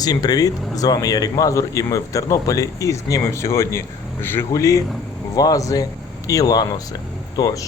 Всім привіт! З вами Ярік Мазур і ми в Тернополі і знімемо сьогодні Жигулі, Вази і Лануси. Тож,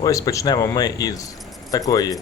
ось почнемо ми із такої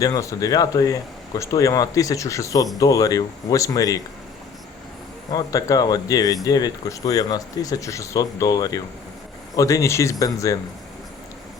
99-ї. Коштує вона 1600 доларів 8 рік. От така от 9.9 коштує в нас 1600 доларів. 1,6 бензин.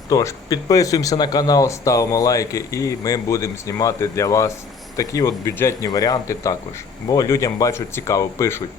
Тож, підписуємося на канал, ставимо лайки і ми будемо знімати для вас такі от бюджетні варіанти також. Бо людям бачу цікаво, пишуть.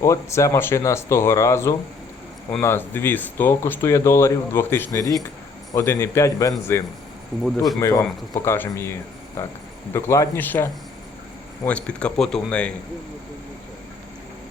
От ця машина з того разу. У нас 200 коштує доларів, 2000 рік, 1,5 бензин. Буде Тут ми вам покажемо її так докладніше. Ось під капотом в неї.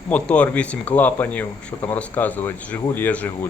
Мотор, 8 клапанів, що там розказувати, Жигуль є Жигуль.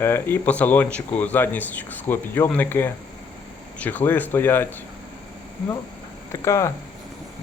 Е, і по салончику задні склопідйомники, чехли стоять. Ну, така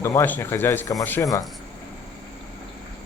домашня хазяйська машина.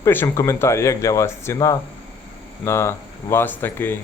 Пишемо коментарі, як для вас ціна на вас такий.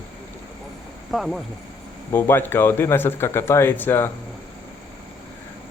Та, можна. Бо в батька 11 катається.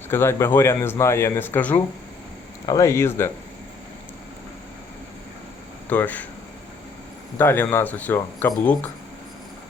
Сказати би горя не знає, не скажу, але їздить. Тож, далі в нас ось каблук.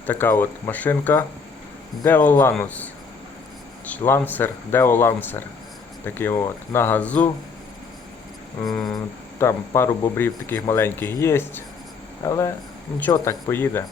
Така от машинка. Deo Lanus. Чи Такий от. На газу. Там пару бобрів таких маленьких є. Але нічого так поїде.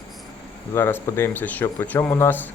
Зараз подивимося, що по чому у нас.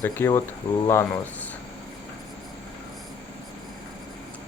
Такий от Ланус.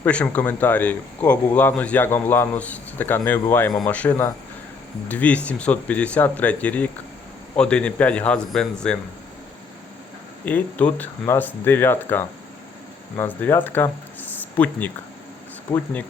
Пишемо коментарі, в кого був Ланус, як вам Ланус. Це така неубиваєма машина. 2753 рік, 1,5 газ бензин. І тут у нас дев'ятка. У нас дев'ятка Спутник. Спутник.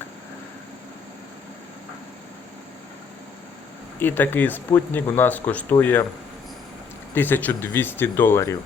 І такий спутник у нас коштує 1200 доларів.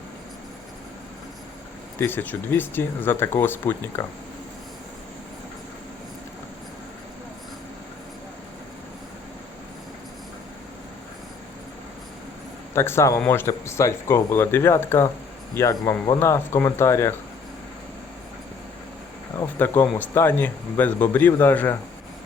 1200 за такого спутника. Так само можете писати, в кого була дев'ятка, як вам вона в коментарях. В такому стані, без бобрів даже.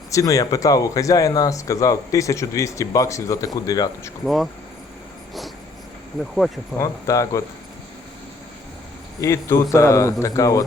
Ціну я питав у хазяїна, сказав 1200 баксів за таку дев'яточку. Ну. Не хоче, правда. От так от. І тут всередину а, така дозволено. от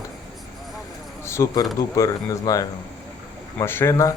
супер-дупер, не знаю, машина.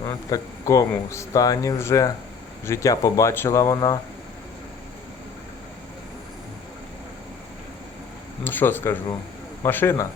В такому стані вже. Життя побачила вона. Ну що скажу? Машина.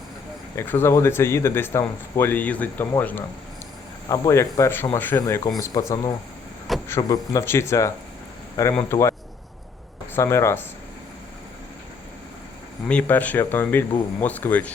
Якщо заводиться їде, десь там в полі їздить, то можна. Або як першу машину якомусь пацану, щоб навчитися ремонтувати в самий раз. Мій перший автомобіль був Москвич.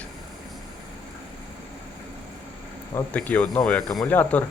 От такий от новий акумулятор.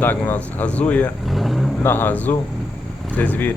Так у нас газує. На газу. Це звір.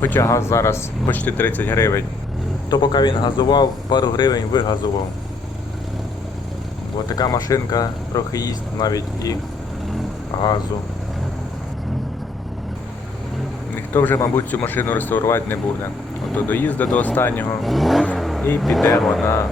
Хоча газ зараз почти 30 гривень. То поки він газував, пару гривень вигазував. Бо така машинка трохи їсть навіть і газу. Ніхто вже, мабуть, цю машину реставрувати не буде. Ото доїзде до останнього і піде вона.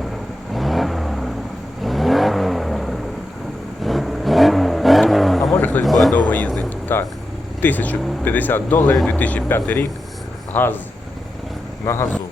А може хтось буде довго їздити. Так, 1050 доларів, 2005 рік, газ на газу.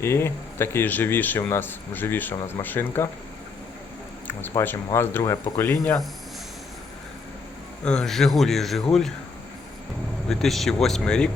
І такий живіший у нас, живіша у нас машинка. Ось бачимо газ друге покоління. Е, Жигулі Жигуль. 2008 рік.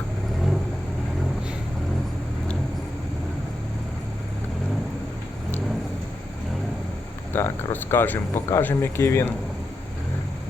Так, розкажемо, покажемо, який він.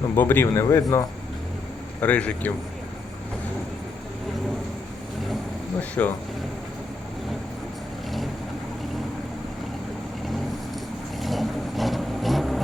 Ну, бобрів не видно, рижиків. Ну що?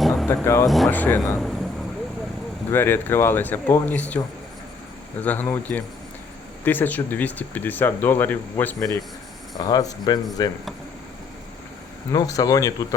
От така от машина. Двері відкривалися повністю загнуті. 1250 доларів 8 рік. Газ, бензин. Ну, в салоні тут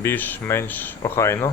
більш-менш охайно.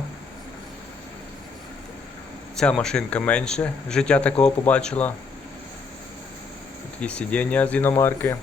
Ця машинка менше, життя такого побачила. Такі сидіння з іномарки.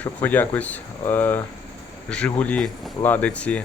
Щоб хоч якось е, Жигулі, ладиці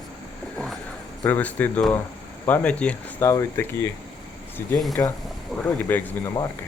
привести до пам'яті, ставить такі сиденька, вроді би як з міномарки.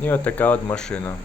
І от така от машина.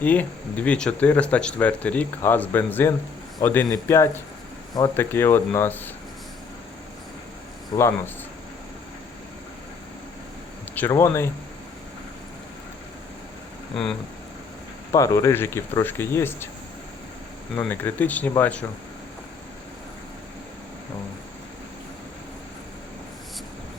І 2404 рік, газ, бензин, 1,5. От такий от у нас Ланус. Червоний. Пару рижиків трошки є. Ну не критичні бачу.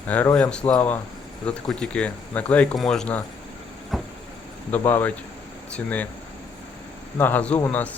Героям слава. За таку тільки наклейку можна додати ціни. На газу у нас.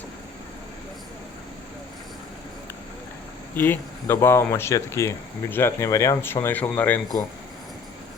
І додамо ще такий бюджетний варіант, що знайшов на ринку.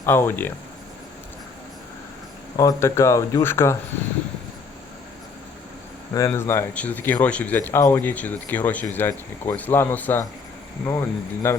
Audi. От така аудюшка. Ну я не знаю, чи за такі гроші взяти Audi, чи за такі гроші взяти якогось Лануса. Ну,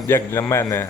як для мене,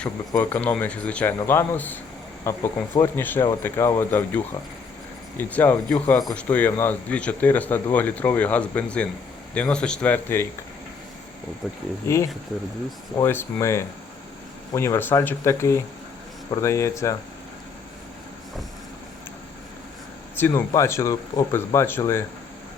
щоб поекономніше, звичайно, Ланус, а покомфортніше отака от авдюха. І ця авдюха коштує в нас 2400 2-літровий газ бензин. 94 рік. Отакий. І 4200. Ось ми. Універсальчик такий продається. Ціну бачили, опис бачили.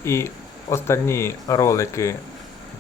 І останні ролики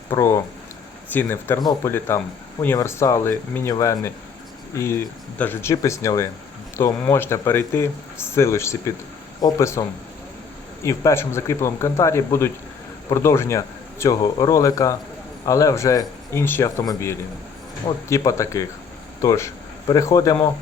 про ціни в Тернополі, там універсали, мінівени і навіть джипи зняли, то можете перейти, ссилишся під описом. І в першому закріпленому коментарі будуть продовження цього ролика, але вже інші автомобілі. От типа таких. Тож, переходимо,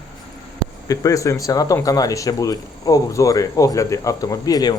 підписуємося. На тому каналі ще будуть обзори, огляди автомобілів.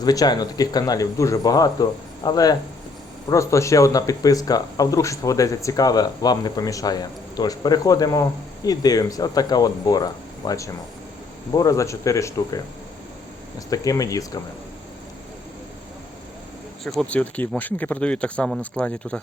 Звичайно, таких каналів дуже багато, але просто ще одна підписка, а вдруг щось попадеться цікаве, вам не помішає. Тож, переходимо і дивимося. От така от бора. Бачимо. Бора за 4 штуки. З такими дисками. Ще хлопці такі машинки продають так само на складі. Тут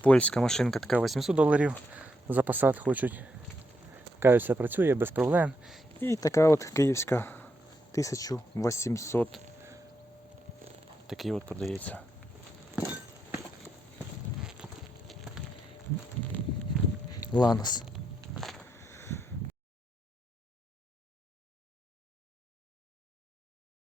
польська машинка така 800 доларів за Passat хочуть. Все працює без проблем. І така от київська 1800. Такий от продається. Ланос.